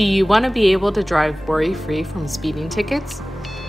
Do you want to be able to drive worry-free from speeding tickets?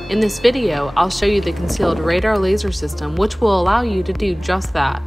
In this video, I'll show you the concealed radar laser system which will allow you to do just that.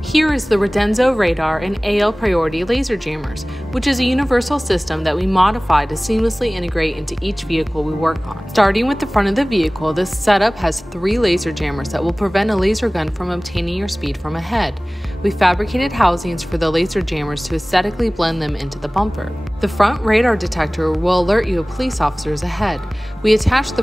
Here is the Radenso radar and AL priority laser jammers, which is a universal system that we modify to seamlessly integrate into each vehicle we work on. Starting with the front of the vehicle, this setup has three laser jammers that will prevent a laser gun from obtaining your speed from ahead. We fabricated housings for the laser jammers to aesthetically blend them into the bumper. The front radar detector will alert you of police officers ahead. We attached the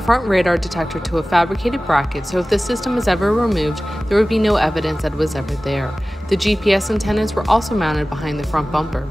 front radar detector to a fabricated bracket so if the system is ever removed, there would be no evidence that it was ever there. The GPS antennas were also mounted behind the front bumper.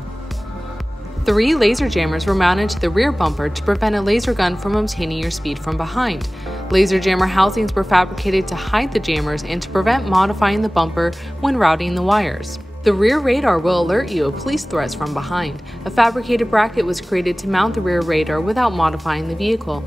Three laser jammers were mounted to the rear bumper to prevent a laser gun from obtaining your speed from behind. Laser jammer housings were fabricated to hide the jammers and to prevent modifying the bumper when routing the wires. The rear radar will alert you of police threats from behind. A fabricated bracket was created to mount the rear radar without modifying the vehicle.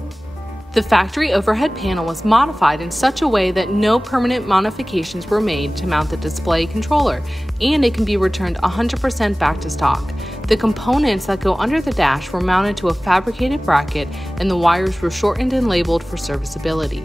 The factory overhead panel was modified in such a way that no permanent modifications were made to mount the display controller, and it can be returned 100% back to stock. The components that go under the dash were mounted to a fabricated bracket, and the wires were shortened and labeled for serviceability.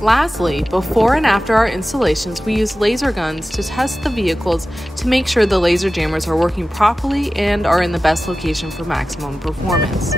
Lastly, before and after our installations, we use laser guns to test the vehicles to make sure the laser jammers are working properly and are in the best location for maximum performance.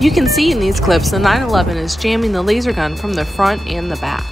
You can see in these clips the 911 is jamming the laser gun from the front and the back.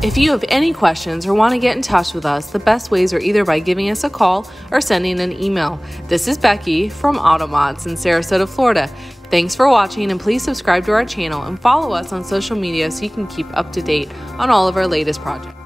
If you have any questions or want to get in touch with us, the best ways are either by giving us a call or sending an email. This is Becky from Automods in Sarasota, Florida. Thanks for watching and please subscribe to our channel and follow us on social media so you can keep up to date on all of our latest projects.